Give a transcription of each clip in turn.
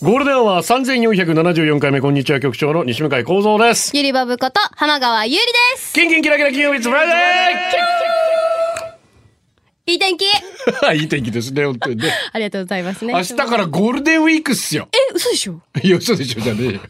ゴールデンは3474回目、こんにちは、局長の西向井幸三です。ゆりばぶこと浜川ゆりです。キンキンキラキラ金曜日、フライデいい天気ーいい天気ですね、本当にね。ありがとうございますね。明日からゴールデンウィークっすよ。え、嘘でしょいや、嘘でしょ、じゃねえよ。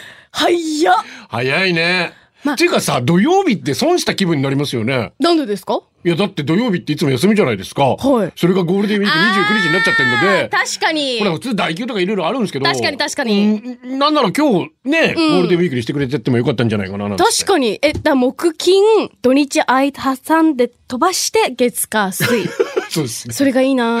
早っ早いね。まっていうかさ、土曜日って損した気分になりますよね。なんでですか？いや、だって土曜日っていつも休みじゃないですか。はいそれがゴールデンウィーク29日になっちゃってるので。確かにほら、普通代休とかいろいろあるんですけど。確かに確かにうんなんなら今日ね、ゴールデンウィークにしてくれてってもよかったんじゃないかななんて確かに。え、だ木金、土日あい挟んで飛ばして月火水。そうですね。それがいいな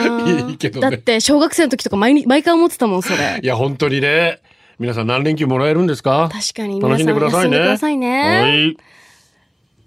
ぁいいけどねだって小学生の時とか毎日毎回思ってたもん、それい。や、本当にね。皆さん何連休もらえるんですか？確かに楽しんでくださいね。いね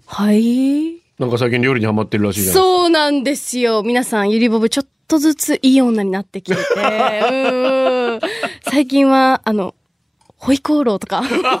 はい。はい。なんか最近料理にハマってるらしいそうなんですよ。皆さん、ゆりぼぶちょっとずついい女になってきて最近は、あの、ホイコーローとか。あーちょっと簡単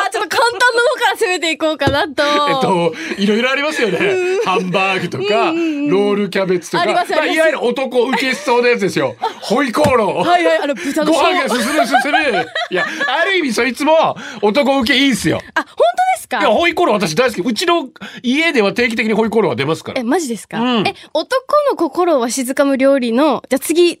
なのから攻めていこうかなと。えっと、いろいろありますよね。ハンバーグとか、ロールキャベツとか。ありますますいわゆる男受けしそうなやつですよ。ホイコーロー。はいはい、あの、豚の ご小飯が進む進む。いや、ある意味そいつも男受けいいんすよ。あ、本当ですか？いや、ホイコーロー私大好き。うちの家では定期的にホイコーローは出ますからえ、。マジですか、うんえ、男の心をわしづかむ料理の、じゃあ次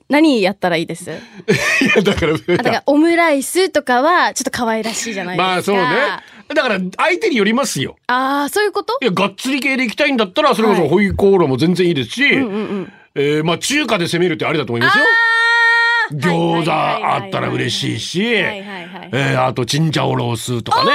何やったらいいです？いや、だから、あ、だからオムライスとかは、ちょっと可愛らしいじゃないですか。まあそうね。だから相手によりますよ。ああ、そういうこと？いや、がっつり系で行きたいんだったら、それこそはいホイコーローも全然いいですし、うんうんうん。えーまあ中華で攻めるってありだと思いますよ。餃子あったら嬉しいし。えーあとチンジャオロースとかね、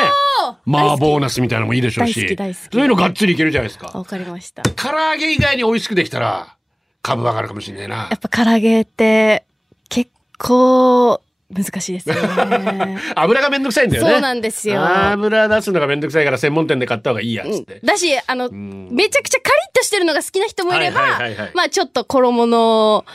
麻婆ナスみたいなのもいいでしょうし、そういうのがっつりいけるじゃないですか。わかりました。唐揚げ以外に美味しくできたら、株上がるかもしれないなや。っぱ唐揚げって結構難しいですよね。油がめんどくさいんだよね。そうなんですよ。油出すのがめんどくさいから専門店で買った方がいいやつって。だし、あの、んめちゃくちゃカリッとしてるのが好きな人もいれば、まあちょっと衣の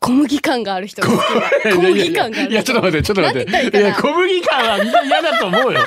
小麦感がある人が好きな。小麦感がある人。いや、ちょっと待って、ちょっと待って。いや、小麦感はみんな？嫌だと思うよ。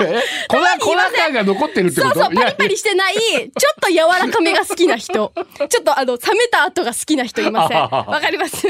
え粉、粉感が残ってるってこと？そうそう、パリパいリしてない、ちょっと柔らかめが好きな人。ちょっとあの、冷めた後が好きな人いません。わかります？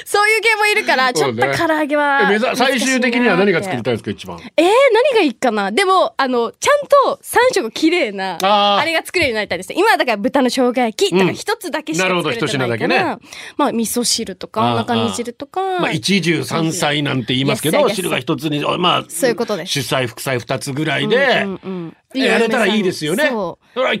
そういう系もいるから、ちょっと唐揚げはや目指最終的には何が作りいたいですか、一番？えー、何がいいかな？でも、あの、ちゃんと三色綺麗な、あれが作れるようになりたいですね。今はだから豚の生姜焼きとうん。か一つだけしかなるほど作れてないから、一品だまあ、味噌汁とか、お腹煮汁とか。まあ、一汁三菜なんて言いますけど、汁が一つに、まあ、そういうことです。主菜、副菜二つぐらいでうん、うんうんやれたらいいですよね。そそれは一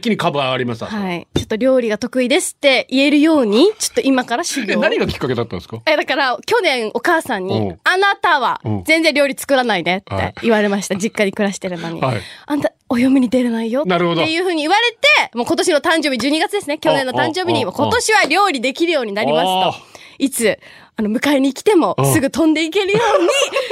気に株上がりますわはい。ちょっと料理が得意ですって言えるように、ちょっと今から修え行。何がきっかけだったんですか？え、だから、去年お母さんうにん、あなたはうん全然料理作らないでっはいて言われました。実家に暮らしてるのに。はいあんた、お嫁に出れないよなるほどっていうふうに言われて、もう今年の誕生日12月ですね。去年の誕生日に、今年は料理できるようになりますあと。いつ、あの、迎えに来てもうんすぐ飛んでいけるように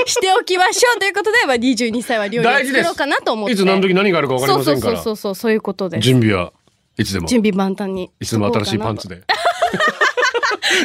しておきましょうということで、まあ、22歳は料理を作ろうかなと思って。いつ何時何があるか分かりませんからそうそうそうそう、そういうことです。準備はいつでも。準備万端に。いつでも新しいパンツで。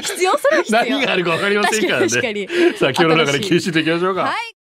必要それは必要。何があるか分かりませんからね。確かに確かにさあ、今日の中で吸収していきましょうか。はい。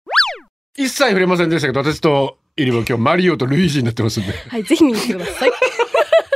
一切触れませんでしたけど、私とイリボ今日マリオとルイージになってますんで。はい、ぜひ見に来てください。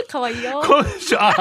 可愛いよ。今週、あ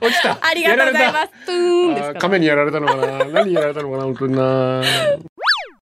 ー落ちた。ありがとうございます。プーン亀にやられたのかな何にやられたのかな本当にな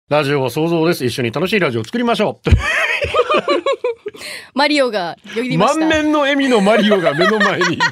ラジオは想像です。一緒に楽しいラジオを作りましょう。マリオが呼びました。満面の笑みのマリオが目の前に。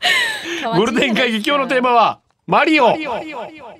ゴールデン会議今日のテーマは、マリオ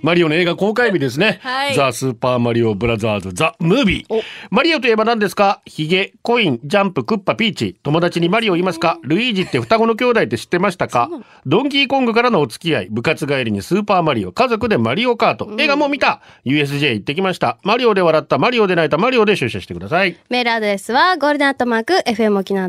マリオの映画公開日ですね。はいザ・スーパーマリオブラザーズ・ザ・ムービーお。マリオといえば何ですか？ヒゲ、コイン、ジャンプ、クッパ、ピーチ。友達にマリオいますか？ルイージって双子の兄弟って知ってましたかドンキーコングからのお付き合い。部活帰りにスーパーマリオ。家族でマリオカート。映画もう見た !USJ 行ってきました。マリオで笑った、マリオで泣いた、マリオで出社してください。メールアドレスは、ゴールデンアットマーク、FM 沖縄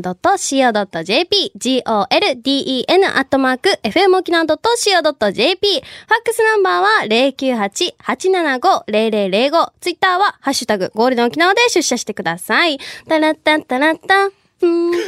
.co.jp、golden アットマーク、FM 沖縄 .co.jp、ファックスナンバーは098-875-0005。ツイッターはハッシュタグゴールデン沖縄で出社してください。タラッタンタラッタン。ふーんな、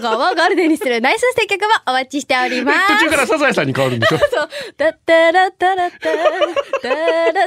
午後をゴールデンにするナイス接客もお待ちしております。途中からサザエさんに変わるんでしょ？そう。タッタラッタラッタタラ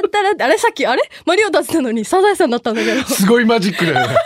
ッタラッタあれさっき、あれ？マリオ出したのにサザエさんだったんだけど。すごいマジックだよね。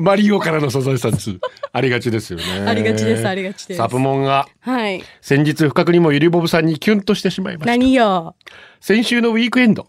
マリオからのサザエさんです。ありがちですよね。ありがちですありがちですサプモンがはい。先日不覚にもゆりボブさんにキュンとしてしまいました。何よ。先週のウィークエンド、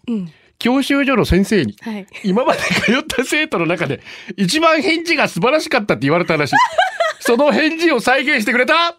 教習所の先生に、はい今まで通った生徒の中で一番返事が素晴らしかったって言われたらしい。その返事を再現してくれた？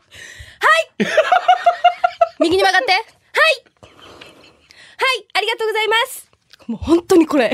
右に曲がって。はい。はい、ありがとうございます。もう本当にこれ。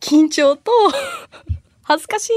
緊張と、恥ずかし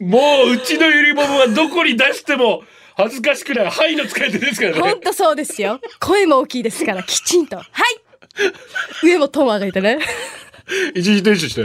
いもううちのゆりボブはどこに出しても恥ずかしくない。はいの使い手ですからな。本当そうですよ。声も大きいですから、きちんと。はい。上もトーマーがいてね。はい。一時停止して。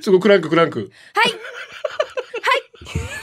そこクランククランク。はい。はい。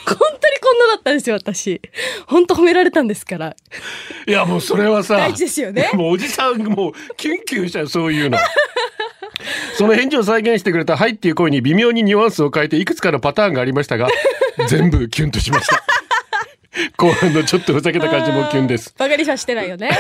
本当にこんなだったんですよ、私。本当褒められたんですから。いやもうそれはさ。大事ですよねもうおじさんもうキュンキュンしちゃうそういうの。その返事を再現してくれた「はい」っていう声に微妙にニュアンスを変えていくつかのパターンがありましたが 全部キュンとしました。後半のちょっとふざけた感じもキュンです。バカにさしてないよね。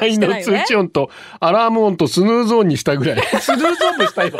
LINE の通知音とアラーム音とスヌーズ音にしたぐらい。スヌーズ音もしたいわ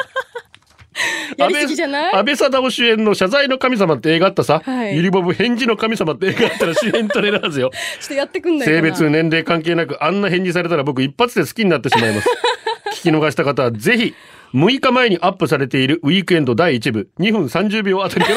やりすぎじゃない？安倍貞夫主演の謝罪の神様って映画あったさ、はい。ゆりぼぶ返事の神様って映画あったら主演取れるはずよ。ちょっとやってくんない。性別年齢関係なくあんな返事されたら僕一発で好きになってしまいます。聞き逃した方はぜひ6日前にアップされているウィークエンド第1部2分30秒あたりから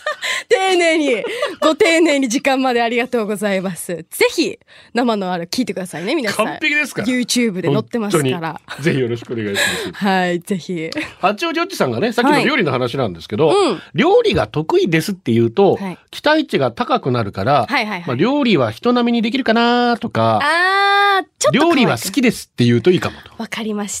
丁寧に、ご丁寧に時間までありがとうございます。ぜひ、生のある聞いてくださいね、皆さん。完璧ですから YouTube で載ってますから。ぜひよろしくお願いしますはい、ぜひ。八王子おっちさんがねさっきの料理の話なんですけど、うん料理が得意ですって言うと、はい期待値が高くなるから、はいはいはいまあ、料理は人並みにできるかなとかあー、ちょっと料理は好きですって言うといいかもと。わかりまし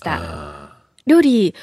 た。料理、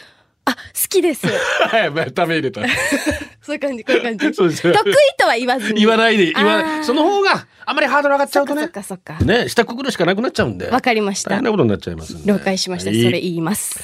あ、好きです。はい、まため入れた。そういう感じ、こういう感じ。そうですよ得意とは言わずに。言わないで、言わ。その方が、あまりハードル上がっちゃうとねそっ。かそっか。ね、下くぐるしかなくなっちゃうんで。わかりました大変。なことになっちゃいます了解しました。はいそれ言います。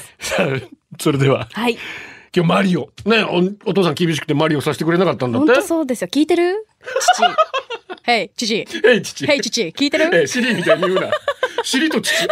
それでは、はい。今日マリオ。ね、おお父さん厳しくてマリオさせてくれなかったんだっ本て。当そうですよ。聞いてる？父。へい、父。えい、父。へい、父。聞いてる？え、シリみたいに言うな。シリと父。や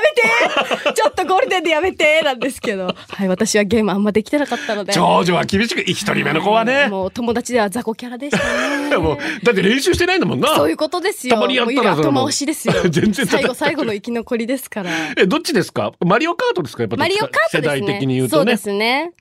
めてちょっとゴールデンでやめてなんですけど。はい、私はゲームあんまできてなかったので。お長女は厳しく、一人目の子はね。もう友達では雑魚キャラでしたね。もう、だって練習してないんだもんな。そういうことですよ。たまにやったらもう後回しですよ。全然最後最後の生き残りですから。え、どっちですか？マリオカートですか？やっぱマリオカートですね。世代的に言うとねそうで。すね。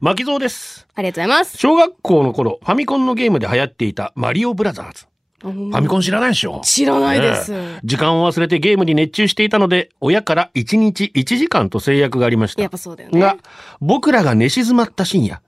巻き蔵です。ありがとうございます。小学校の頃、ファミコンのゲームで流行っていたマリオブラザーズ。ファミコン知らないでしょ？知らないです。ねえ時間を忘れてゲームに熱中していたので、親から1日1時間と制約がありました。やっぱそうだよね。が、僕らが寝静まった深夜、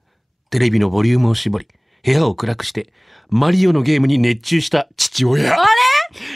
テレビのボリュームを絞り、部屋を暗くして、マリオのゲームに熱中した父親。あれ？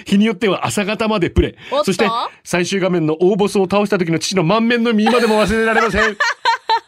日によっては朝方までプレイ。そして、最終画面の大ボスを倒した時の父の満面の身までも忘れられません。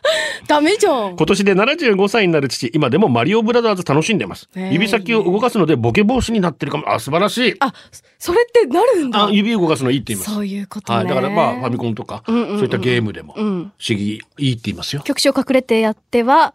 ダメじゃん。今年で75歳になる父、今でもマリオブラザーズ楽しんでます。指先を動かすのでボケ防止になってるかも。あ、素晴らしい。あ、それってなるんだあ、。指動かすのいいって言います。そういうことね。はい。だからまあ、ファミコンとか、んうんうんそういったゲームでも、不ん思議いいって言いますよ。局長隠れてやっては、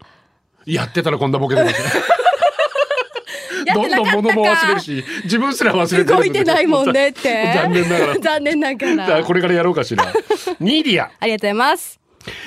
やってたらこんなボケでますね。どんどん物も忘れるし、自分すら忘れてる動いてないもんねって。残念ながら。残念ながら。これからやろうかしら。ニーディア。ありがとうございます。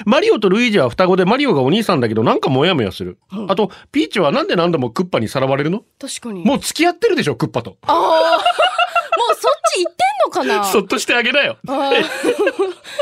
マリオとルイージは双子でマリオがお兄さんだけどなんかモヤモヤする。あと、ピーチはなんで何度もクッパにさらわれるの？確かに。もう付き合ってるでしょ、クッパと。ああ。もうそっち行ってんのかな？そっとしてあげなよ。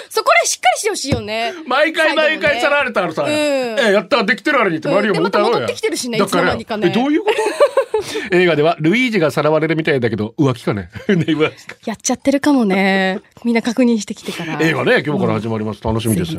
そこでしっかりしてほしいよね。毎回毎回さらわれたらさ、うんえやったできてるあれにってマリオも歌おうや、また戻ってきてるしねだからいつの間にかねえどういうこと？映画ではルイージがさらわれるみたいだけど浮気かね？やっちゃってるかもね。みんな確認してきてから。映画ね今日から始まります、楽しみです。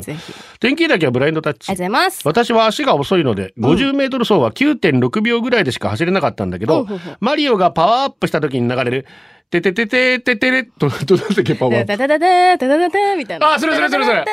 天気だけはブラインドタッチありがとうございます。私は足が遅いので、50メートル走は9.6秒ぐらいでしか走れなかったんだけどほうほうほう、マリオがパワーアップした時に流れる、ててててててれ、と、とだったけ、パワー。たたたた、たたたた、みたいな。あ、それそれそれそれ。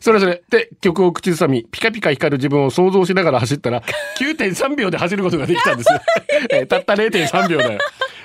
それそれ。で、曲を口ずさみ、ピカピカ光る自分を想像しながら走ったら、9.3秒で走ることができたんですよ。たった0.3秒だよ。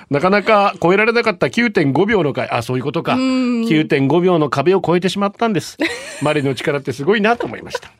なかなか超えられなかった9.5秒の回。あそういうことか。9.5秒の壁を超えてしまったんです。マリの力ってすごいなと思いました。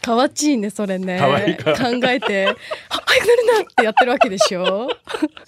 かわちいね、それね。かわいい。か考えて、あ早くなるなってやってるわけでしょ。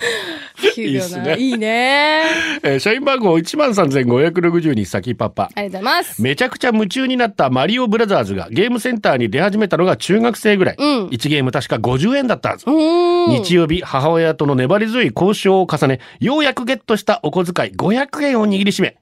9秒な。いいねいいね。えー社員番号13,562先パパ。ありがとうございます。めちゃくちゃ夢中になったマリオブラザーズがゲームセンターに出始めたのが中学生ぐらい、うん。1ゲーム確か50円だったはず、うん。日曜日母親との粘り強い交渉を重ねようやくゲットしたお小遣い500円を握りしめ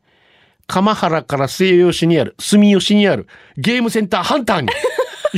鎌原から末吉にある住吉にあるゲームセンターハンターに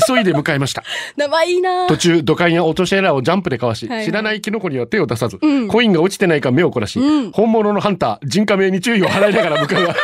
急いで向かいました。名前いいな。途中土管や落とし穴をジャンプでかわし、はいはい。知らないキノコには手を出さず、ん。コインが落ちてないか目を凝らし、うん。本物のハンター人家名に注意を払いながら向かう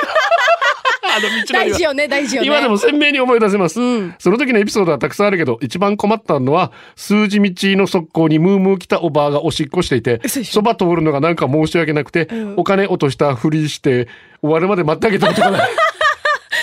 あの道のりは大事よね、大事よね。今でも鮮明に思い出せます、うんその時のエピソードはたくさんあるけど一番困ったのは数字道の側溝にムームー来たおばあがおしっこしていて嘘でしょそば通るのがなんか申し訳なくて、お金落としたふりして終わるまで待ってあげたことがない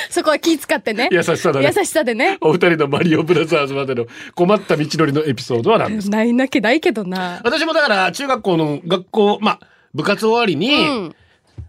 そこは気使ってね。優しさだね優しさでね。お二人のマリオブラザーズまでの困った道のりのエピソードは何ですか？ないなきゃないけどな。私もだから中学校の学校まあ部活終わりに、うん。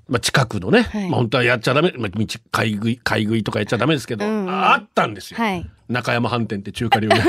まあ、近くのね、はいまあ、本当はやっちゃダメ、まあ、道買い食い買い食いとかやっちゃダメですけど、うんうんあったんですよ、はい。中山飯店って中華料理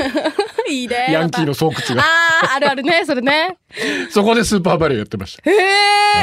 いいね。ヤンキーの巣窟がああ、あるあるね、それね。そこでスーパーマリオやってましたへえ。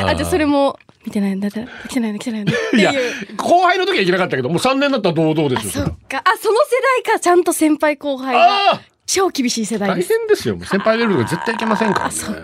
あーあ、じゃあそれも、見てないんだったら、来てないの来てないのいや。後輩の時は行けなかったけどもう3年だったら堂々であ、すよそっか。あ、その世代か、ちゃんと先輩後輩あが。超厳しい世代大です。変ですよ。もう先輩がいるとか絶対行けませんからね。あ、そっか。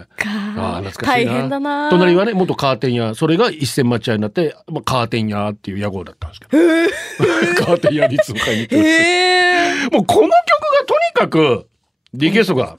あー懐かしいな。大変だな。隣はね元カーテン屋それが一銭待合になって、まあ、カーテン屋っていう屋号だったんですけど。カーテン屋にいつも買いに行ってましへえ。たもうこの曲がとにかくリクエストが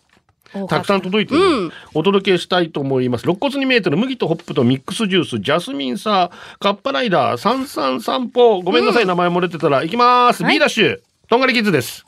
たくさん届いてる、うん。お届けしたいと思います。肋骨に見えてる麦とホップとミックスジュースジャスミンサーカッパライダー三三散歩。ごめんなさい、名前漏れてたら行きます、はい。B ダッシュ。とんがりキッズです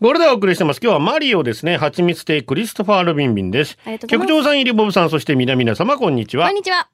これでお送りしてます。今日はマリオですね。蜂蜜亭クリストファー・ルビンビンです。局長さん入りボブさんそして皆々様こんにちは。こんにちは。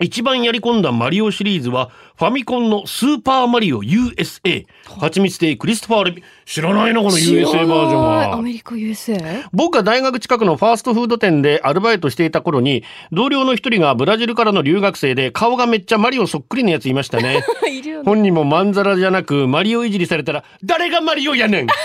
一番やり込んだマリオシリーズはファミコンのスーパーマリオ USA 蜂蜜亭クリストファー・ルビン知らないなこの USA バージョンは。アメリカ USA? 僕が大学近くのファーストフード店でアルバイトしていた頃に同僚の一人がブラジルからの留学生で顔がめっちゃマリオそっくりなやついましたね。ね。本人もまんざらじゃなくマリオいじりされたら誰がマリオやねん？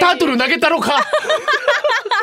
タートル投げたろか。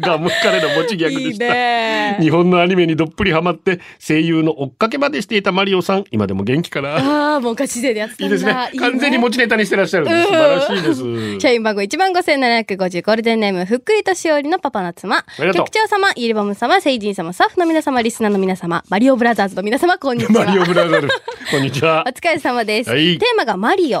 がもう彼の持ちギでした。ね。日本のアニメにどっぷりハマって声優の追っかけまでしていたマリオさん。今でも元気かな。ああ、もうガチ勢でやってたんだ。いいですね。いい完全に持ちネタにしてらっしゃるんです。素晴らしいです。社員番号1番5750ゴールデンネームふっくりとしおりのパパの妻。局長様、イルバム様、セイジン様、スタッフの皆様、リスナーの皆様、マリオブラザーズの皆様、こんにちは。マリオブラザーズこんにちはお疲れ様です。はい。テーマがマリオ、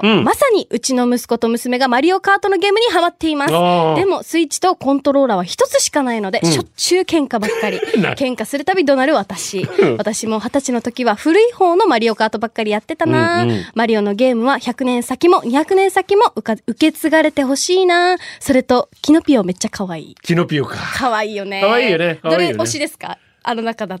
うん。まさにうちの息子と娘がマリオカートのゲームにハマっています。でもスイッチとコントローラーは一つしかないので、しょっちゅう喧嘩ばっかり。な喧嘩するたび怒鳴る私。私も二十歳の時は古い方のマリオカートばっかりやってたな、うんうん。マリオのゲームは100年先も200年先も受け継がれてほしいな。それと、キノピオめっちゃ可愛い。キノピオか。可愛いよね。可愛いよね。どれ推しですか？あの中だっ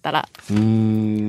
たら。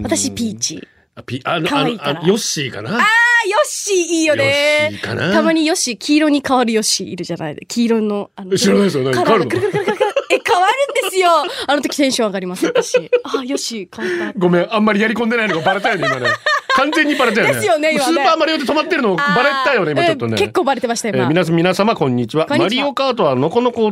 私ピーチ。あピあの可愛いから。あのあヨッシーかな？あー、ヨッシーいいよね。ヨッシーかな？たまにヨッシー、黄色に変わるヨッシーいるじゃない？黄色の、あの、知らないですよ。何カラーがく変わるの？え、変わるんですよ。あの時テンション上がります、私。あ、ヨッシー変わった。ごめんあんまりやり込んでないのがバレたよね今ね。完全にバレたよね。ですよね今ね。スーパーマリオで止まってるのバレたよね今ちょっとね。結構バレてました、今。えー皆様こんにちは。マリオカートはノコノコを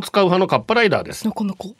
使う派のカッパライダーです。のこのこ。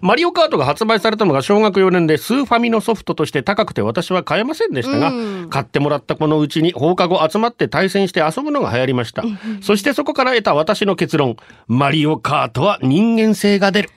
マリオカートが発売されたのが小学4年でスーファミのソフトとして高くて私は買えませんでしたが、うん。買ってもらったこのうちに放課後集まって対戦して遊ぶのが流行りました、そしてそこから得た私の結論マリオカートは人間性が出る。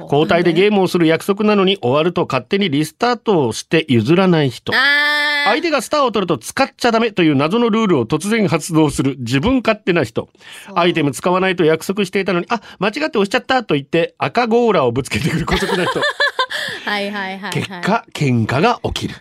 交代でゲームをする約束なのに終わると勝手にリスタートをして譲らない人。あー。相手がスターを取ると使っちゃダメという謎のルールを突然発動する自分勝手な人。アイテム使わないと約束していたのに、あ、間違って押しちゃったと言って赤ゴーラをぶつけてくる姑息な人。はいはいはい、はい。結果、喧嘩が起きる。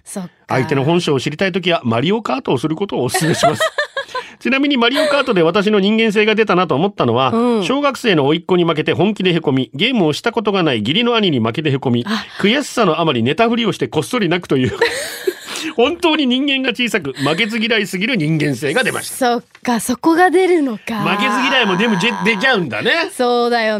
相手の本性を知りたいときはマリオカートをすることをお勧めします。ちなみにマリオカートで私の人間性が出たなと思ったのは、うん小学生の甥っ子に負けて本気でへこみ、ゲームをしたことがない義理の兄に負けてへこみ、悔しさのあまりネタ振りをしてこっそり泣くという、本当に人間が小さく負けず嫌いすぎる人間性が出ました。そっか、そこが出るのか。負けず嫌いもでも出出ちゃうんだね。そうだよ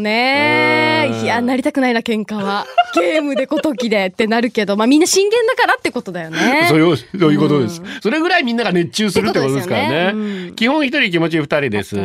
ね。うん。いや、なりたくないな、喧嘩は。ゲームでこときでってなるけど、まあみんな真剣だからってことだよね。そういうそういうことです、それぐらいみんなが熱中するってことですからね。ね。うん。基本一人気持ち二人です。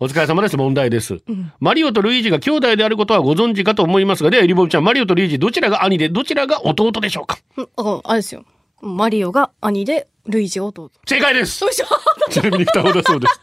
お疲れ様です問題です、マリオとルイージが兄弟であることはご存知かと思いますがではエリボブちゃんマリオとルイージどちらが兄でどちらが弟でしょうか？うんああれですよ。マリオが兄で、ルイージが弟。正解です。よいしょちなみに双子だそうです。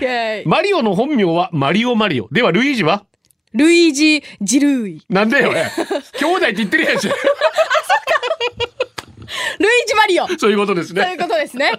イェーイマリオの本名はマリオマリオ。ではルイージは？ルイージ・ジルーイ。なんでよ俺 兄弟って言ってるやんし。ルイージ・マリオ。そういうことですそういねうことですね。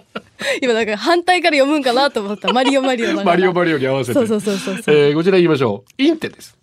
今なんか反対から読むんかなと思った。マリオ・マリオだからマリオマリオに合わせて。そうそうそうそうそう。えーこちら言いましょう。インテです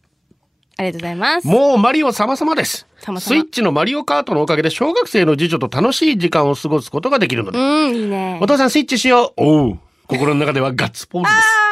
ありがとうございます。もうマリオ様々です。様々。スイッチのマリオカートのおかげで小学生の次女と楽しい時間を過ごすことができるので、うん、いいね。お。父さんスイッチしよう。おう心の中ではガッツポーズです。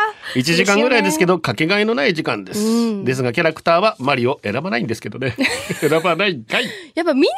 1時間ぐらいですけどかけがえのない時間です、うん。ですがキャラクターはマリオ選ばないんですけどね。選ばないんかい。やっぱみんな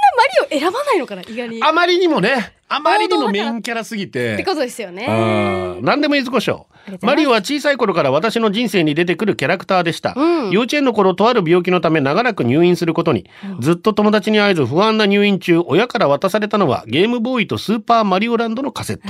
マリオ選ばないのかな意外に。あまりにもね。あまりにもメインキャラすぎて。ってことですよね。何でもいずこしょマリオは小さい頃から私の人生に出てくるキャラクターでした、うん。幼稚園の頃とある病気のため長らく入院することに、ずっと友達に会えず不安な入院中親から渡されたのはゲームボーイとスーパーマリオランドのカセット。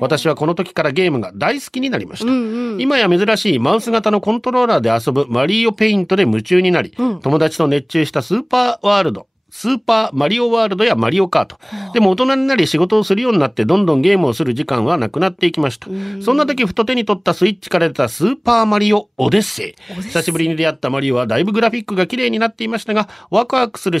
私はこの時からゲームが大好きになりました、うんうん。今や珍しいマウス型のコントローラーで遊ぶマリオペイントで夢中になり、うん。友達と熱中したスーパーワールドスーパーマリオワールドやマリオカート。でも大人になり仕事をするようになってどんどんゲームをする時間はなくなっていきました。そんな時ふと手に取ったスイッチから出たスーパーマリオオデッセイ。久しぶりに出会ったマリオはだいぶグラフィックが綺麗になっていましたが、ワクワクする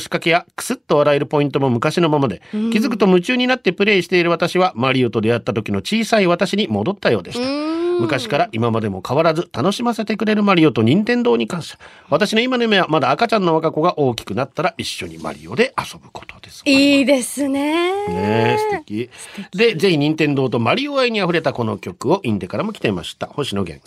仕掛けやクスッと笑えるポイントも昔のままで、気づくと夢中になってプレイしている私はマリオと出会った時の小さい私に戻ったようでした。昔から今までも変わらず楽しませてくれるマリオと任天堂に感謝。私の今の夢はまだ赤ちゃんの若子が大きくなったら一緒にマリオで遊ぶことです。いいですね。ねえ素敵。で、ぜひ任天堂とマリオ愛に溢れたこの曲をインデからも来ていました。星野源、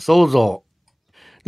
想像。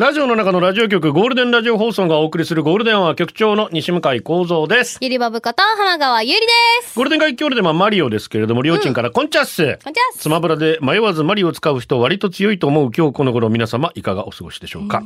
ラジオの中のラジオ局ゴールデンラジオ放送がお送りするゴールデンは局長の西向井幸三です。ゆりばぶこと浜川ゆりです。ゴールデン街郷ではマリオですけれども、りょうちんからコンチャッス。こんにちは。スマブラで迷わずマリオを使う人割と強いと思う今日この頃皆様いかがお過ごしでしょうか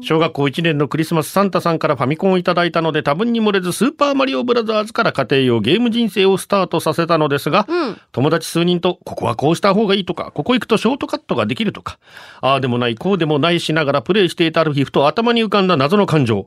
小学校1年のクリスマスサンタさんからファミコンをいただいたので多分に漏れずスーパーマリオブラザーズから家庭用ゲーム人生をスタートさせたのですが、うん。友達数人とここはこうした方がいいとかここ行くとショートカットができるとかああでもないこうでもないしながらプレイしていたある日ふと頭に浮かんだ謎の感情。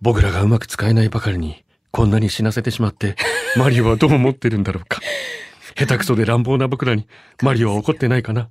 僕らがうまく使えないばかりにこんなに死なせてしまって マリオはどう思ってるんだろうか。下手くそで乱暴な僕らにマリオは怒ってないかな。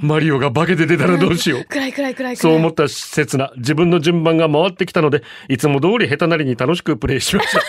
マリオが化けて出たらどうしよう。暗い暗い暗い。そう思った刹那自分の順番が回ってきたのでいつも通り下手なりに楽しくプレイしました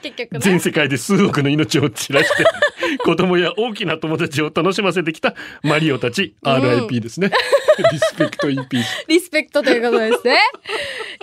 結局ね。全世界で数億の命を散らして 子供や大きな友達を楽しませてきたマリオたち RIP ですね、リスペクトインピースリスペクトということですね。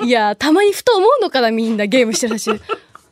いや、たまにふと思うのかな、みんなゲームしてるし。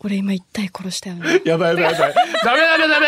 俺今一体殺したよね。やばいやばいやばいダメダメダメ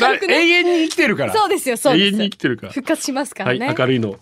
明るくね永遠に生きてるからそうですよ、そうです。永遠に生きてるから復活しますかはいらね。明るいの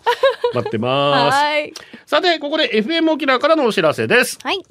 待ってます はい。さてここで FM 沖縄からのお知らせですはい。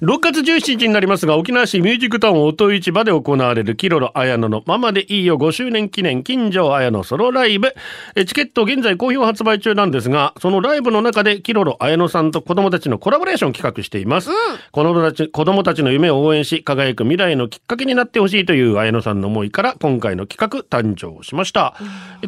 6月17日になりますが沖縄市ミュージックタウン音市場で行われるキロロ綾乃のママでいいよ5周年記念金城綾乃ソロライブ。えチケット現在好評発売中なんですがそのライブの中でキロロ綾乃さんと子供たちのコラボレーション企画しています、子供たち子供たちの夢を応援し輝く未来のきっかけになってほしいという綾乃さんの思いから今回の企画誕生しました、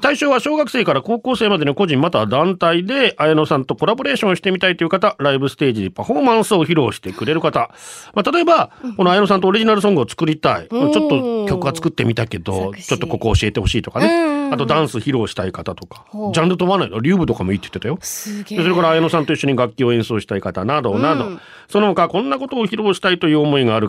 対象は小学生から高校生までの個人または団体で綾乃さんとコラボレーションをしてみたいという方ライブステージでパフォーマンスを披露してくれる方、まあ、例えばこの綾乃さんとオリジナルソングを作りたい、ちょっと曲は作ってみたけどちょっとここ教えてほしいとかね、あとダンス披露したい方とか、ジャンル問わないの。リューブとかもいいって言ってたよ。それから綾乃さんと一緒に楽器を演奏したい方などなど、うん。その他こんなことを披露したいという思いがある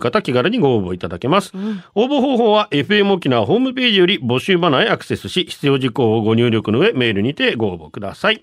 方気軽にご応募いただけます、応募方法は FM 沖縄ホームページより募集バナーへアクセスし必要事項をご入力の上メールにてご応募ください、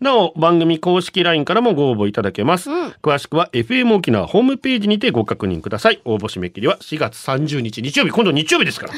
なお番組公式 LINE からもご応募いただけます、詳しくは FM 沖縄ホームページにてご確認ください応募締め切りは4月30日日曜日今度日曜日ですから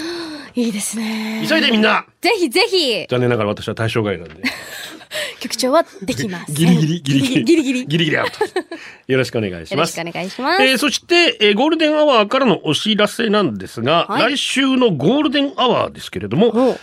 いいですね。急いでみんなぜひぜひ。残念ながら私は対象外なんで 局長はできません。ギリギリギリギリ ギリギリ。ギリギリアウト。よろしくお願いしますよろしくお。願いします。えーそして、えーゴールデンアワーからのお知らせなんですが、はい来週のゴールデンアワーですけれども、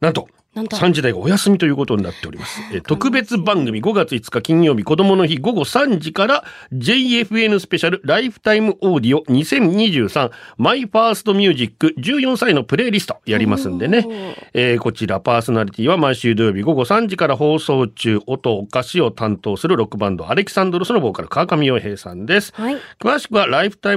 なんと3時台がお休みということになっております。えー特別番組5月5日金曜日子供の日午後3時から JFN スペシャルライフタイムオーディオ2023マイファーストミュージック14歳のプレイリストやりますんでね。えーこちらパーソナリティは毎週土曜日午後3時から放送中おと、をかしを担当するロックバンドアレキサンドロスのボーカル川上洋平さんです。はい。詳しくはライフタイ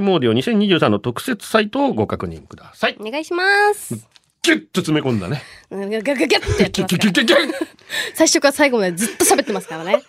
ムオーディオ2023の特設サイトをご確認ください。お願いします。ギュッと詰め込んだね。最初から最後までずっと喋ってますからね。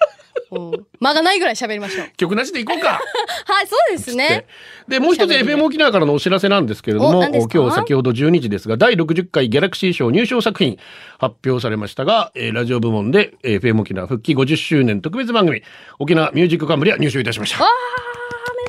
うん間がないぐらい喋りましょう。曲なしでいこうか。はい、そうですね。で、もう一つ FM 沖縄からのお知らせなんですけれども、今日先ほど12時ですが、第60回ギャラクシー賞入賞作品発表されましたが、えーラジオ部門で、えー FM 沖縄復帰50周年特別番組、沖縄ミュージックカンブリア入賞いたしました。あ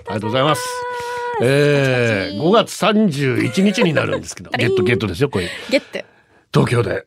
りがとうございます。えー、5月31日になるんですけど、ゲットゲットですよ、これ。ゲット。東京で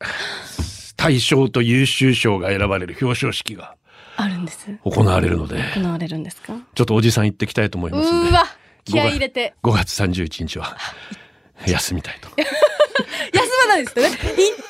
大賞と優秀賞が選ばれる表彰式があるんです。行われるので、行われるんですか？ちょっとおじさん行ってきたいと思いうますんで。ーわ、気合い入れて。5月31日は休みたいと。休まないですよね。い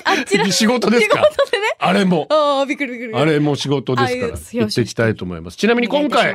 あっちら。仕事ですか？ね。あれも、ああ、びっくりびっくり。あれも仕事ですから行ってきたいと思います。ちなみに今回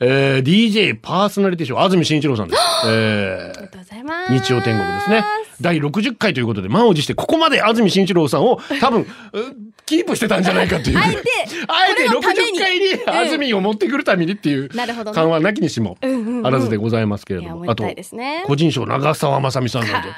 えー DJ パーソナリティショー安住紳一郎さんです。えありがとうございます。ー日曜天国ですね。第60回ということで満を持してここまで安住紳一郎さんを多分うキープしてたんじゃないかという。あえてあえてこれのために60回に安住を持ってくるためにっていうなるほどね感はなきにしもあらずでございますけれども。あと。個人賞長澤まさみさんなんで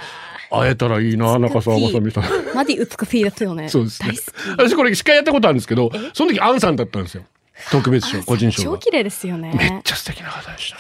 会えたらいいな中澤まさみさん。マディウツクフィーですよね。そうですね。私これ司会やったことあるんですけど、その時アンさんだったんですよ。特別賞、個人賞が。超綺麗ですよめっね。ちゃ素敵な方でした。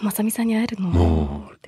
まさみさんに会えるの？もう、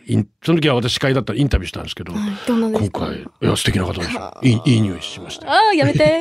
その時は私司会だったらインタビューしたんですけど、はいどんな今回、いや、素敵な方でした。いい、いい匂いしました。ああ、やめて。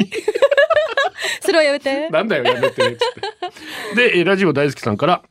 それはやめて。なんだよ、やめて。で、えーラジオ大好きさんから、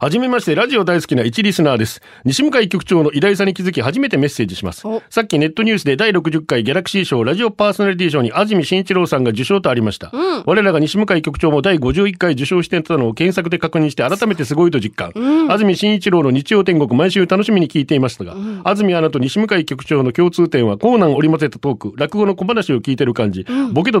はじめまして、ラジオ大好きな一リスナーです。西向井局長の偉大さに気づき初めてメッセージしますお。さっきネットニュースで第60回ギャラクシー賞ラジオパーソナリティ賞に安住紳一郎さんが受賞とありました。うん我らが西向井局長も第51回受賞してたのを検索で確認して改めてすごいと実感。安住紳一郎の日曜天国毎週楽しみに聞いていましたが、安住アナと西向井局長の共通点はコーナン織り交ぜたトーク、落語の小話を聞いてる感じ、ボケと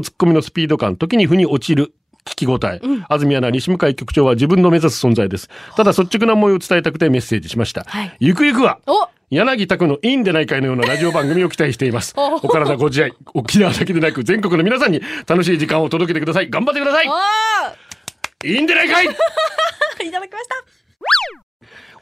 ツッコミのスピード感、時に負に落ちる聞き応え、安住アナ西向井局長は自分の目指す存在です。ただ率直な思いを伝えたくてメッセージしました、はい。ゆくゆくはお！柳田区のいいんでないかいのようなラジオ番組を期待しています。お！お体ご自愛。沖縄だけでなく全国の皆さんに楽しい時間を届けてください。頑張ってください。おいいんでないかい！ー いただきました。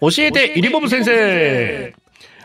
教えてイリボブ先生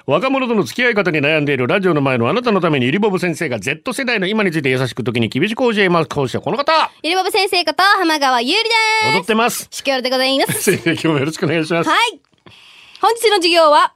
若者との付き合い方に悩んでいるラジオの前のあなたのためにイリボブ先生が Z 世代の今について優しく時に厳しく教えます。講師はこの方。ゆりぼぶ先生こと浜川ゆうりです。踊ってます。しきょるでございます。先生今日もよろしくお願い。しますはい。本日の授業は、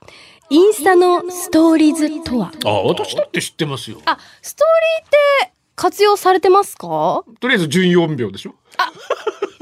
インスタのストーリーズとは？あ私だって知ってますよ。あ、ストーリーって活用されてますか？とりあえず14秒でしょ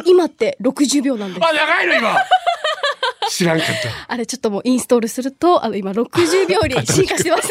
今って60秒なんです。あ長いの今 知らんかったあれちょっともうインストールすると、あの今60秒に進化してます。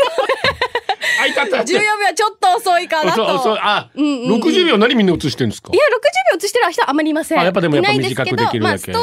あいたった。14秒はちょっと遅いかなと。そうあ、うんうんうん。60秒何みんな映してるんですか？いや、60秒映してる人はあまりいません。あやっぱでもやっぱ短くできるだけ。まあ、ストーリーズ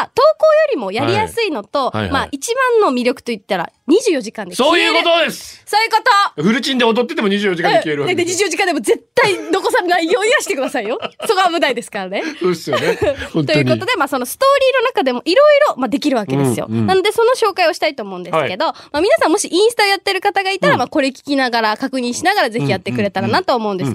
は投稿よりもやりやすいのと、はいはい。はいまあ、一番の魅力といったら、24時間で。そういうことです。そういうこと。フルチンで踊ってても24時間で消えるわけで、です24時間でも絶対残さないようにはしてくださいよ。そこは危ないですからね。そうですよね。ということで、まあ、そのストーリーの中でもいろいろ、まあ、できるわけですよ。うんうんなので、その紹介をしたいと思うんですけど、まあ、皆さんもしインスタやってる方がいたら、うん。まあ、これ聞きながら、確認しながらぜひやってくれたらなと思うんです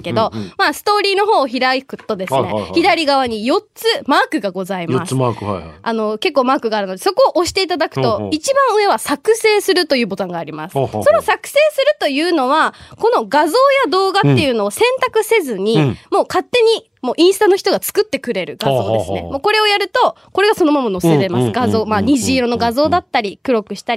けど、まあ、ストーリーの方を開くとですね、はいはいはい左側に4つマークがございますつ。マークはいはいあの、結構マークがあるので、そこを押していただくとほうほう、一番上は作成するというボタンがあります。ほうほうほうその作成するというのは、この画像や動画っていうのを選択せずに、うんもう勝手にもうインスタの人が作ってくれる画像ですね。もうこれをやると、これがそのまま載せれます。画像、まあ虹色の画像だったり、黒くした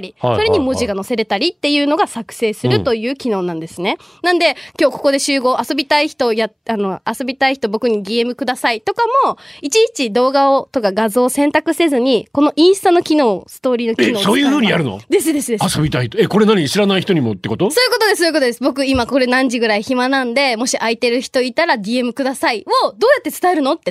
り、それに文字が載せれたりっていうのが作成するという機能なんですね。なんで、今日ここで集合、遊びたい人や、あの、遊びたい人僕に DM くださいとかも、いちいち動画をとか画像を選択せずに、このインスタの機能、ストーリーの機能そういう風にやるのですですです。遊びたいと。え、これ何知らない人にもってことそういうことです、そういうことです。僕今これ何時ぐらい暇なんで、もし空いてる人いたら DM くださいをどうやって伝えるの？って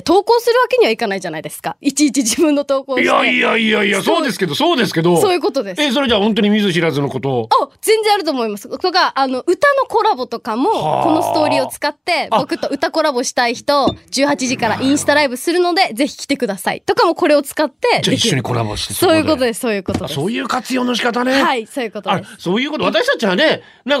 投稿するわけにはいかないじゃないですか。いちいち自分の投稿をして。いやいやいやいや、そうですけど、そうですけど。そういうことです。え、それじゃあ本当に見ず知らずのことを？あ、全然あると思います。とか、あの、歌のコラボとかも、はあこのストーリーを使って、あ僕と歌コラボしたい人、18時からインスタライブするので、ぜひ来てください。とかもこれを使って。じゃあ一緒にコラボして。そういうことす。です、そういうことです。あそういう活用の仕方ね。はい、そういうことあです。そういうこと私たちはねなん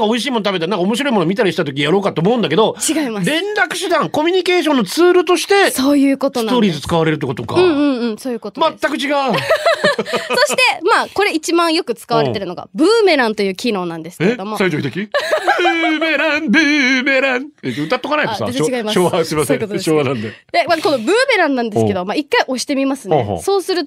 か美味しいもの食べたりなんか面白いもの見たりした時やろうかと思うんだけど違います連絡手段コミュニケーションのツールとしてスそういうことトなんです。ーリーズ使われるってことか、うんうんうん、そういうこと。全く違う。そして、まあ、これ一番よく使われてるのが、ブーメランという機能なんですけえれども。最上的？ブーメランブーメラン。え歌っとかないとさ。違います。昭和すいませそういう昭和なんで。で、まあ、このブーメランなんですけど、まあ、一回押してみます。ね。そうする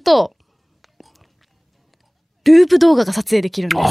と、ループ動画が撮影できるんです。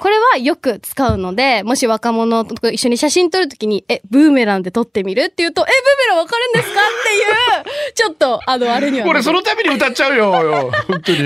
これはよく使うので、もし若者と一緒に写真撮るときに、え、ブーメランで撮ってみるって言うと、え、ブーメランわかるんですかっていう、ちょっと、あの、あれには。俺そのために歌っちゃうよよ。本当に。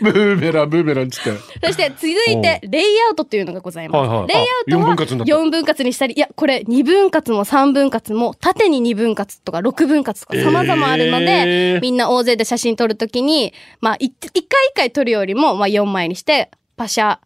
ブーメランブーメランって。そして続いて、レイアウトっていうのがございます。はいはい。レイアウトはあ四分割になった。4分割にしたり、いや、これ2分割も3分割も、縦に2分割とか6分割とか様々あるので、えーみんな大勢で写真撮るときに、まあ、い一回一回撮るよりも、まあ4枚にして、パシャ、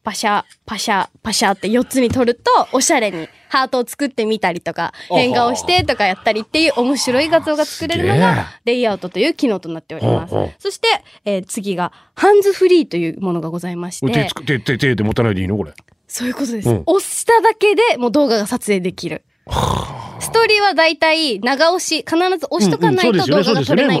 パシャ、パシャ、パシャって4つに撮ると、おしゃれにハートを作ってみたりとか、変顔してとかやったりっていう面白い画像が作れるのが、レイアウトという機能となっております。そして、えー次が、ハンズフリーというものがございまして手つ、く手手手で持たないでいいのこれ？そういうことです。うん押しただけでもう動画が撮影できる。ストーリーはだいたい長押し、必ず押しとかないと動画が撮れない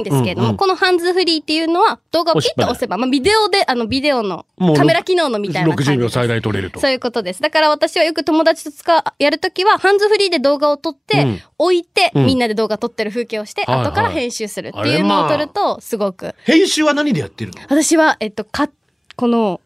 んですけれども、このハンズフリーっていうのは動画をピッと押せば、まあビデオで、あのビデオのもうカメラ機能のみたいな感じ60秒最大撮れると。そういうことです。だから私はよく友達と使う、やるときは、ハンズフリーで動画を撮って、うん。置いて、うん。みんなで動画撮ってる風景をして、後から編集するっていうのをまあ。撮ると、すごく。編集は何でやってるの？私は、えっと、か、この、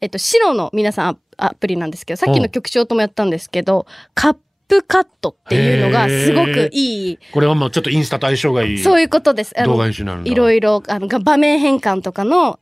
えっと、白の皆さんアアプリなんですけど、さっきの曲調ともやったんですけど、カップカットっていうのがすごくいい。これはまあちょっとインスタと相性がいいそういうことです。動画になるんだいろいろ、あの、が場面変換とかの、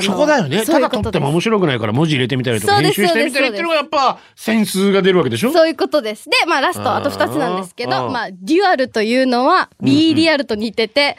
そこだよね。ただ撮っても面白くないから文字入れてみたりとか編集してみたりっていうのがやっぱセンスが出るわけでしょ？そういうことです。で、まあラスト、あと二つなんですけあど、ーまあ、デュアルというのは、B リアルと似てて、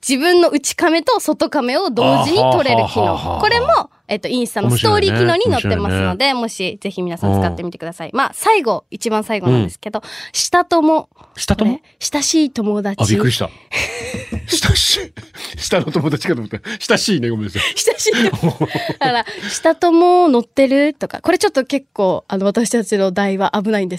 自分の内カメと外カメを同時に撮れる機能。これも、えっと、インスタのストーリー機能に載ってますので、もし、ぜひ皆さん使ってみてください。まあ、最後、一番最後なんですけど、下友。下友？これ親しい友達。あ、びっくりした。親しい。下の友達かと思った。親しいね、ごめんなさい。親しい友だから、下友乗ってる？とか、これちょっと結構、あの、私たちの代は危ないんで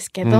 すけど、うん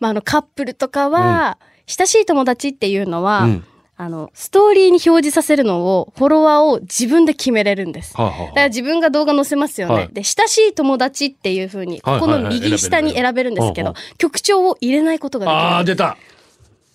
まあ、あの、カップルとかは、親しい友達っていうのは、うんあの、ストーリーに表示させるのを、フォロワーを自分で決めれるんです。はあはあだから自分が動画載せますよね。はいで、親しい友達っていう風に、ここの右下に選べるんですけど曲調を入れないことができる。ああ、出た。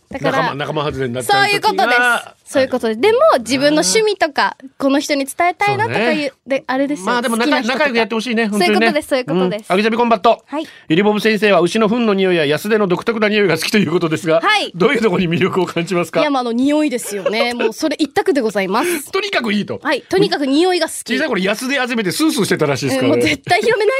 だから仲間、仲間外れになっちそゃう時ういうことですが。そういうことです。でも、自分の趣味とか、この人に伝えたいなとかいう、で、あれですよ。まあでも仲仲良くやってほしいね。本当にねそういうことです、そういうことです。んアギザビコンバット。はい。イリボブ先生は牛の糞の匂いや安手の独特な匂いが好きということですが、はいどういうところに魅力を感じますか？いや、まあ、あの、匂いですよね。もう、それ一択でございます。とにかくいいと。はい。とにかく匂いが好き。小さい頃安手集めてスースーしてたらしいですえからね。もう絶対広めな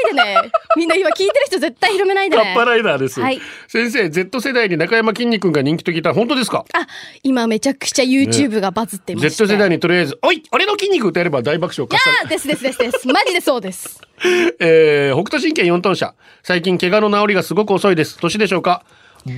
いでね。みんな今聞いてる人絶対広めないでね。カッパライダーです。はい先生、Z 世代に中山きんに君が人気と聞いた本当ですか？あ、今めちゃくちゃ YouTube がバズっていまして。Z 世代にとりあえず、おい俺の筋肉歌えれば大爆笑かっさあーですですですです。マジでそうです。えー、北斗神拳4トン車。最近怪我の治りがすごく遅いです。年でしょうか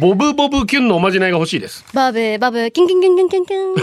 ボブボブキュンのおまじないが欲しいです。バブ、バブ、キンキンキンキンキンキン。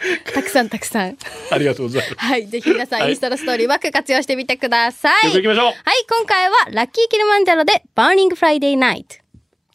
たくさんたくさん。ありがとうございます。はい。ぜひ皆さん、はいインスタのストーリーうまく活用してみてください。曲行きましょうはい。今回は、ラッキーキルマンジャロで、 Burning Friday Night。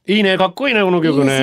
いいね、かっこいいね、この曲ね。いい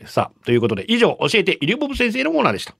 ねさあ、ということで、以上、教えて、イリュボブ先生のコーナーでした。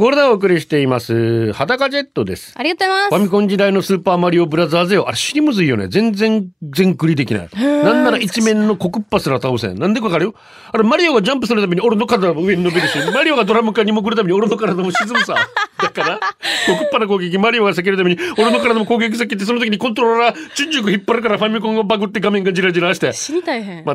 ゴールデンをお送りしています。裸ジェットです。ありがとうございファます。ミコン時代のスーパーマリオブラザーズよ。あれ知りむずいよね。全然全クリできない。なんなら一面のコクッパすら倒せん。なんでかわかるよ？あれマリオがジャンプするために俺の体も上に伸びるし、マリオがドラム缶に潜るために俺の体も沈むさ。だから、コクッパの攻撃、マリオが避けるために俺の体も攻撃避けて、その時にコントローラー、チュンチュン引っ張るからファミコンがバグって画面がジラジラして。死に大変。ま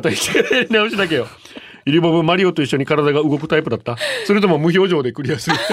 た一回直しだけよ。イリボブマリオと一緒に体が動くタイプだったそれとも無表情でクリアする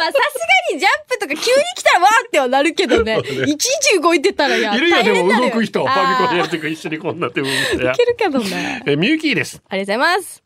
まあ、さすがにジャンプとか急に来たらわーってはなるけどね。いちいち動いてたらや。いるよでも動く人ファミコンやあってるから一緒にこんなって動く人やーいけるけどね。えミューキーですありがとうございます。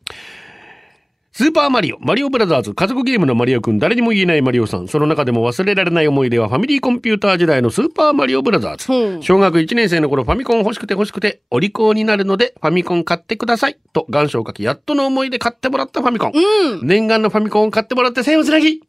スーパーマリオ、マリオブラザーズ、家族ゲームのマリオくん、誰にも言えないマリオさん。その中でも忘れられない思い出はファミリーコンピューター時代のスーパーマリオブラザーズ。うん小学1年生の頃ファミコン欲しくて欲しくて、お利口になるのでファミコン買ってください。と願書を書き、やっとの思いで買ってもらったファミコン。うん。念願のファミコンを買ってもらって線をつなぎ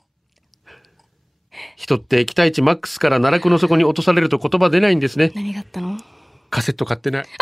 人って期待値マックスから奈落の底に落とされると言葉出ないんですね。何があったの？でカセット買ってない。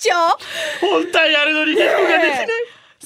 しょ？本体あるのにゲームができない。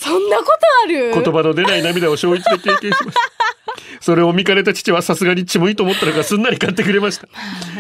そんなことある？言葉の出ない涙を小一で経験しました。それを見かねた父はさすがにちむいと思ったのかすんなり買ってくれました。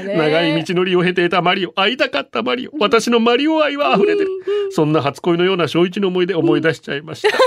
ね長い道のりを経て得たマリオ、会いたかったマリオ、私のマリオ愛は溢れてる。そんな初恋のような小一の思い出思い出しちゃいました。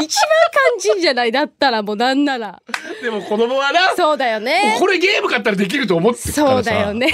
一番肝心じゃないだったらもうなんなら。でも子供はな、そうだよね。これゲーム買ったらできると思って。そうだよね。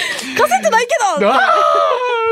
それはもちろんカセットないけど。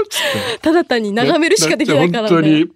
ただ単に眺めるしかできないからだって本当ねに。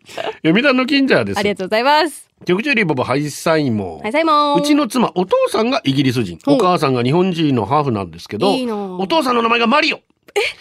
読谷の近所ですありがとうございます。局長リボボハイサイモはい、サイモン。うちの妻お父さんがイギリス人。お母さんが日本人のハーフなんですけどいいなお父さんの名前がマリオ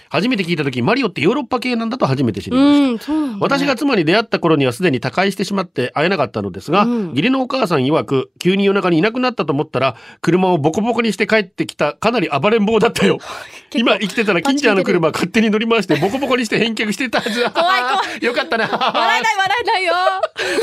初めて聞いた時マリオってヨーロッパ系なんだと初めて知りました。ね。私が妻に出会った頃にはすでに他界してしまって会えなかったのですが、うん。義理のお母さん曰く急に夜中にいなくなったと思ったら車をボコボコにして帰ってきたかなり暴れん坊だったよ。今生きてたら金ちゃんの車勝手に乗り回してボコボコにして返却してたはず。怖い怖 よかったな。笑えない笑えないよ。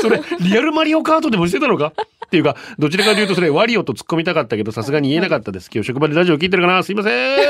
それリアルマリオカートでもしてたのか？っていうかどちらかというとそれワリオと突っ込みたかったけどさすがに言えなかったです。今日職場でラジオ聞いてるかな？すいません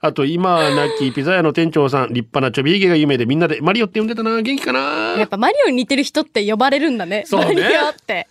あと今は亡きピザ屋の店長さん立派なちょびひげが夢でみんなでマリオって呼んでたな元気かな？やっぱマリオに似てる人って呼ばれるんだね。そうねマリオって。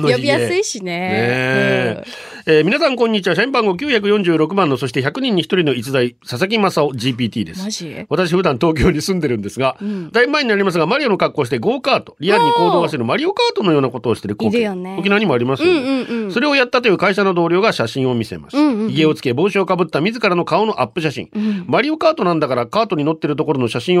呼びやすいしね。ねええー皆さんこんにちは。社員番号946番のそして100人に1人の逸材佐々木正夫 GPT です。マジ？私普段東京に住んでるんですが、ん。だいぶ前になりますがマリオの格好をしてゴーカートリアルに行動がしてるマリオカートのようなことをしてる光景ね。沖縄にもありますよね、うんうんうん。それをやったという会社の同僚が写真を見せました、うんうんうん。髭をつけ帽子をかぶった自らの顔のアップ写真、マリオカートなんだからカートに乗ってるところの写真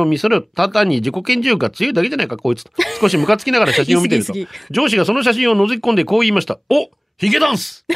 を見せるただ単に自己顕示欲が強いだけじゃないかこいつ。と 少しムカつきながら写真を見てると。上司がその写真を覗き込んでこう言いました。おヒゲダンス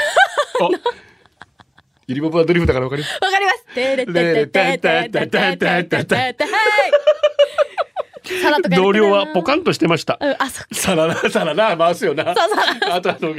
あユリボブはドリフだからわかりますわかります。てれててててててててててはい。さらっと同僚はポカンとしてましたうん、あ、そっか。さらなさらな回すよなそうそうあとあの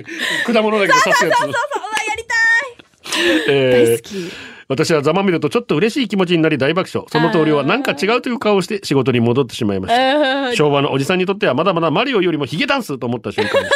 果物だけど刺すやつそうそう、うわやりたい。えー大好き。私はざまみるとちょっと嬉しい気持ちになり大爆笑その同僚はなんか違うという顔をして仕事に戻ってしまいましたうん昭和のおじさんにとってはまだまだマリオよりもヒゲダンスと思った瞬間です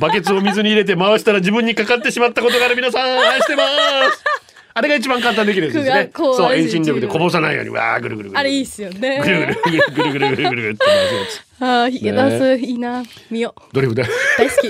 バケツを水に入れて回したら自分にかかってしまったことがある皆さん愛してますあれが一番簡単できるやつですね。そう遠心力でこぼさないようにわあぐるぐるぐる。あれいいっすよね。ぐるぐるぐるぐるぐるぐるぐるって回すやつ。ああ、ヒゲダンス、いいな。見よう。ドリフで大好き。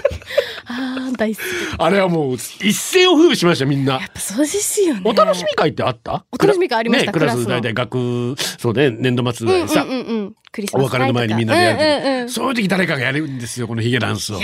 ああ、大好き。やあれはもう一世を風靡しましたみんなっぱそうですよね。お楽しみ会ってあった？お楽しみ会ありましたね、クラス大体学そうね年度末ぐらいにさ、うんうんうんうん。クリスおマス別れの前にみんなでやる時、うんうんうん。そういう時誰かがやるんですよこのヒゲダンスを。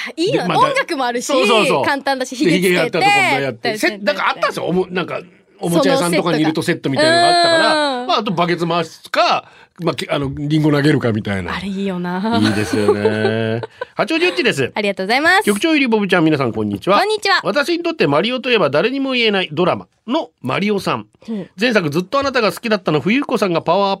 いいよ、でまた音楽もあるし、そうそうそう簡単だし、ヒでゲつけて。やったとこやってせなんかあったんですよおもなんかおもちゃ屋さんとかにいるとセットみたいなのがあったから、うんまあ、あとバケツ回すか、まあき、あのリンゴ投げるかみたいな。あれいいよな。いいですよね。八王子うっちです。ありがとうございます。局長入りボブちゃん皆さんこんにちは。こんにちは。私にとってマリオといえば誰にも言えないドラマのマリオさん。うん。前作ずっとあなたが好きだったの冬彦さんがパワーアッ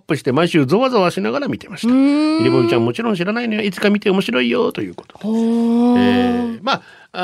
プして毎週ゾワゾワしながら見てました。うーん。入りボブちゃんもちろん知らないのよ。いつか見て面白いよということほー。えーまああ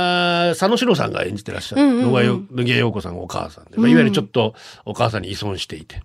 ー佐野史郎さんが演じてらっしゃる。うんうんうん。野毛陽子さんがお母さんで、まあ、いわゆるちょっとお母さんに依存していて、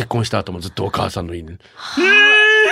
結婚した後もずっとお母さんの犬「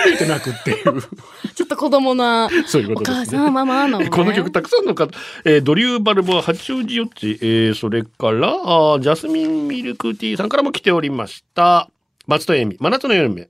えー!」って泣くっていう ちょっと子供な。そういうおことですね。母さん、ママなの、ね。この曲たくさんの方、えードリューバルボア八王子よっち、えーそれからあージャスミンミルクティーさんからも来ておりました松戸恵美真夏の夜夢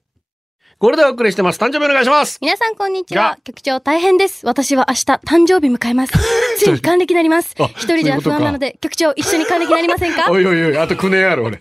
これでお送りしてます。誕生日お願いします。皆さんこんにちは。局長大変です。私は明日誕生日迎えます。ついに還暦になりますあ。一人じゃ不安なので、局長一緒に還暦になりませんか？おいおいおい、あと9年ある俺。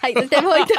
はい、そしてもう一つ、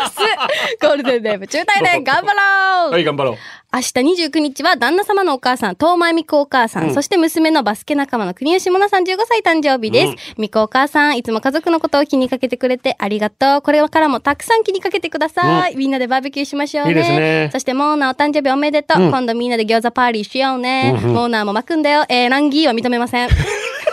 ゴールデンネーム中大連 頑張ろう、はい、頑張ろう。明日29日は旦那様のお母さん、東前美子お母さん、そして娘のバスケ仲間の国吉もなさん15歳誕生日です。美子お母さん、いつも家族のことを気にかけてくれてありがとう。これからもたくさん気にかけてください。みんなでバーベキューしましょうね。いいねそしてモーナーお誕生日おめでとう。今度みんなで餃子パーリーしようね。モーナーも巻くんだよ。えー、ランギーは認めません。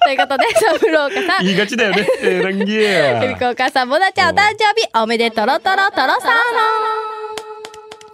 ということで、サブローカさん。言いがちだよね。えー、ランギエエビコさん、ボナちゃんお誕生日おめでとろとろとろさ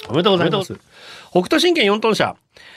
おめでとうございます。北斗神拳4トン車。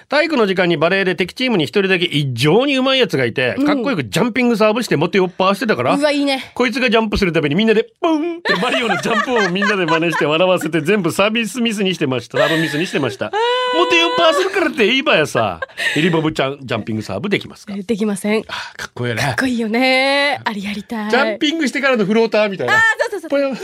体育の時間にバレーで敵チームに一人だけ異常に上手いやつがいて、かっこよくジャンピングサーブしてモテヨッパーしてたから、うわ、いいね。こいつがジャンプするたびにみんなで、ブンってマリオのジャンプをみんなで真似して笑わせて全部サービスミスにしてました。サーブミスにしてました。モテヨッパーするからっていいばやさ。エリボブちゃん、ジャンピングサーブできますか？できません。かっこいいね。っこいいよね。あれやりたい。ジャンピングしてからのフローターみたいな。あ、そうそうそう。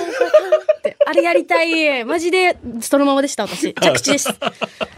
あれやりたい。マジで、そのままでした、私。着地です。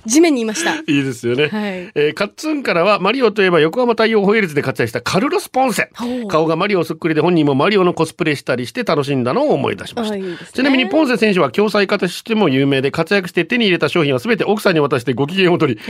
地面にいました。いいですよね。はいえーカッツンからはマリオといえば横浜太陽ホエールズで活躍したカルロス・ポンセ。顔がマリオそっくりで本人もマリオのコスプレしたりして楽しんだのを思い出しました。あいいねちなみにポンセ選手は共済家としても有名で活躍して手に入れた商品は全て奥さんに渡してご機嫌を取り、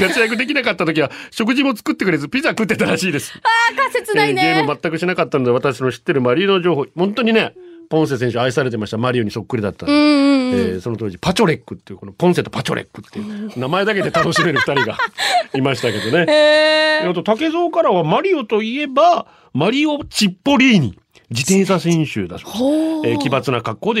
活躍できなかった時は食事も作ってくれずピザ食ってたらしいです。あー、か切ないえーゲねー。ム全くしなかったので私の知ってるマリオの情報本当にねポンセ選手愛されてました。マリオにそっくりだったん。えーその当時パチョレックっていうこのポンセとパチョレックっていう名前だけで楽しめる二人が いましたけどね。へあと竹蔵からはマリオといえばマリオ・チッポリーニ自転車選手だそうです。ほえー奇抜な格好で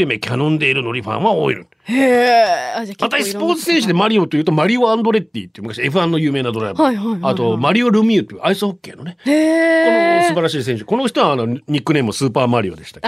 夢キャノンデール乗りファンは多い私スポーツ選手でマリオというとマリオ・アンドレッティっていう昔 F1 の有名なドライバー。はいはいはいはいあとマリオ・ルミューというアイスホッケーのね。へこのえ。素晴らしい選手。この人はあのニックネームスーパーマリオでした。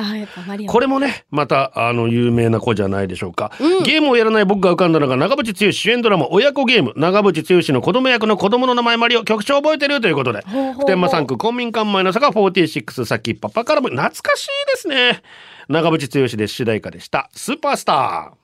これもね、また、あの、有名な子じゃないでしょうか。ゲームをやらない僕が浮かんだのが、長渕剛主演ドラマ、親子ゲーム、長渕剛の子供役の子供の名前マリオ、曲調覚えてる？ということで、普天間産区公民館前の坂46、さっきパパからも、懐かしいですね。長渕剛で主題歌でした。スーパースター。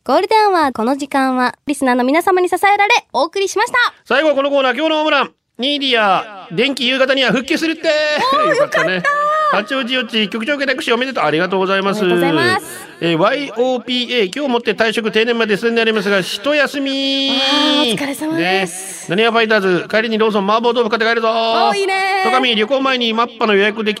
ゴールデンはこの時間はリスナーの皆様に支えられお送りしました。最後はこのコーナー、今日のホームラン。ニーディア、電気夕方には復旧するって。よかったね。八王子よっち、局長下宅しおめでとう。ありがとうございます。ありがとうございますえー YOPA、今日もって退職定年まで進んでありますが、一休み。お疲れ様ですね。何やファイターズ、帰りにローソン麻婆豆腐買って帰るぞ。おいいね戸上、旅行前にマッパの予約でき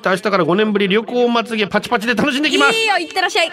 た明日から5年ぶり旅行まつげパチパチで楽しんできます。いいよ、いってらっしゃい。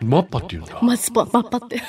マッパって言うんだ。まずば、ばっぱって。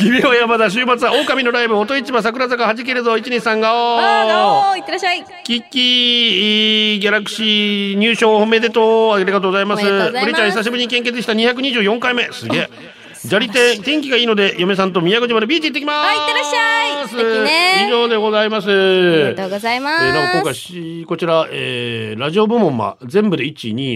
君は山田、週末は狼のライブ、音市場桜坂はじけるぞ、123がおー。あー、おー、いってらっしゃい。キッキー、ギャラクシー入賞おめでとう。ありがとうございます。おめでとうございますおりちゃん久しぶりに献血した224回目。すげえ。砂利店、天気がいいので、嫁さんと宮古島でビーチ行ってきます。はい行ってらっしゃい素敵ね以上でございます。ありえがとうございます。ー、なお今回し、こちら、えー、ラジオ部門は全部で1、2、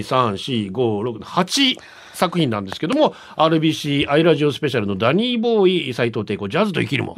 3、4、5、6、8作品なんですけども、RBC アイラジオスペシャルのダニーボーイ、斎藤帝子、ジャズと生きるも。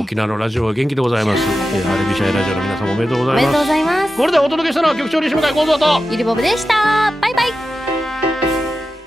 沖縄のラジオは元気でございます。えー、RBC アイラジオの皆様おめでとうございますおめでとうご。ざいます。これでお届けしたのは局長西向井幸三とゆりぼぶでした。バイバイ。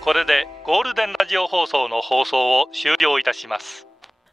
これでゴールデンラジオ放送の放送を終了いたします